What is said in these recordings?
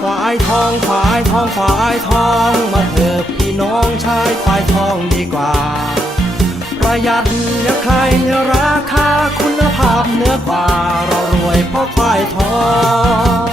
ควายทองควายทองควายทองมาเถอะพี่น้องชายควายทองดีกว่า ประหยัดอย่าใครเนื้อราคาคุณภาพเนื้อกว่าเรารวยเพราะควายทอง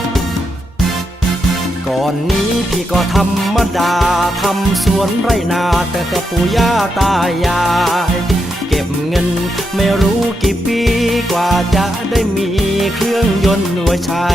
ก่อนนี้พี่ก็ธรรมดาทำสวนไรนาแต่แต่ปู่ย่าตายายเก็บเงินไม่รู้กี่ปีกว่าจะได้มีเครื่องยนต์ไว้ใช้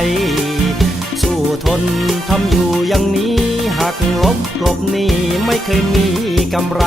สู้ทนทำอยู่อย่างนี้หักลบกลบหนี้ไม่เคยมีกำไร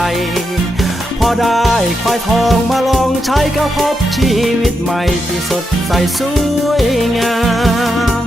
พอได้ควายทองมาลองใช้ก็พบชีวิตใหม่ที่สดใสสวยงาม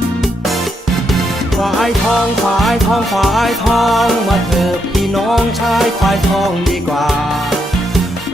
ควายทองควายทองควายทองมาเถอะพี่น้องชายควายทองดีกว่า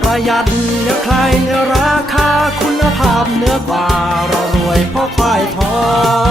ประหยัดอย่าใครเนื้อราคาคุณภาพเนื้อกว่าเรารวยเพราะควายทอง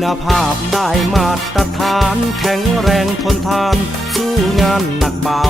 คุณภาพได้มาตรฐาน แข็งแรงทนทาน สู้งานหนักเบา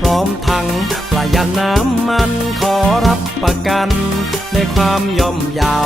พร้อมทั้งประหยัดน้ำมันขอรับประกัน ในความย่อมเยา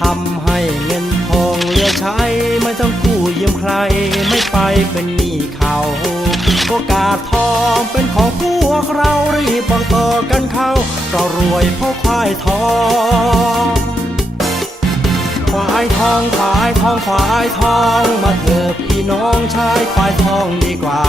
ทำให้เงินทองเหลือใช้ ไม่ต้องกู้ยืมใคร ไม่ไปเป็นหนี้เขาโอกาสทองเป็นของพวกเรารีบบอกต่อกันเข้า เรารวยเพราะควายทอง ควายทองควายทองควายทองมาเถอะพี่น้องชายควายทองดีกว่า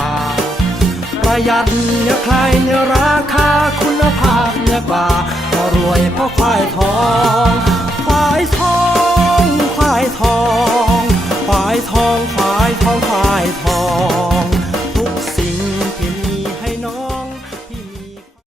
ประหยัดเนื้อใครเนื้อราคาคุณภาพเนื้อกว่าก็รวยเพราะควายทอง ควายทองควายทองควายทองควายทอง